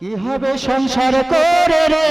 কি হবে সংসার করে রে?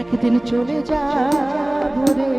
একদিন চলে যাব রে।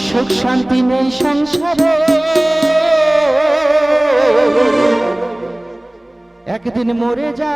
সুখ শান্তি নেই সংসারে। একদিন মরে যা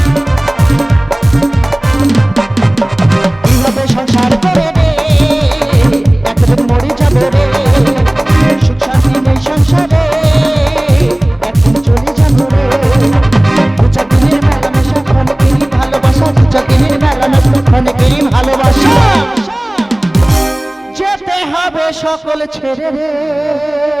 সকল ছেড়ে রে।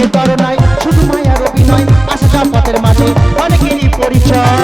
দেখো তর নাই, শুধু মায়ার অভিনয় আশা পথের মাঝে, অনেকেরই পরিচয়।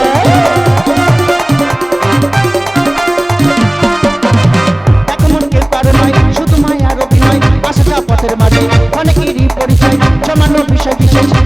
পথের মাঝে, অনেকেরই পরিচয়, জমানো বিষয় বিশেষ।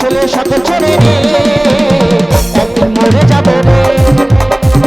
চলে সকল ছেড়ে রে একদিন মরে যাব রে।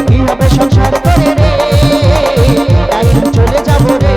কি হবে সংসার করে রে একদিন চলে যাব রে।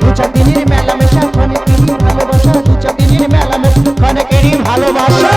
দু চার দিনের মেলামেশা অনেকেরই ভালোবাসা, দু চার দিনের মেলামেশা অনেকেরই ভালোবাসা।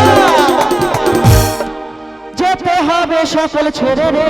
যেতে হবে সকল ছেড়ে রে।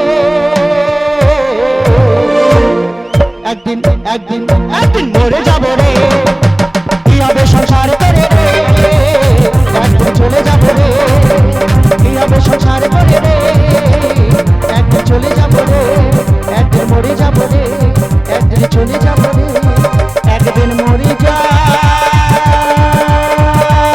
একদিন একদিন একদিন মরে যাব রে।